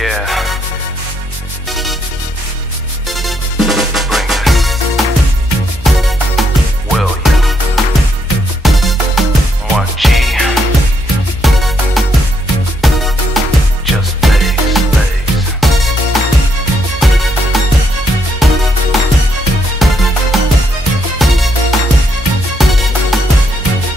Yeah.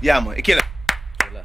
Ja man, ken hem.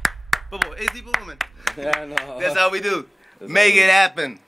Bobo, bobo man? Ja, no. That's how we do. Make it happen.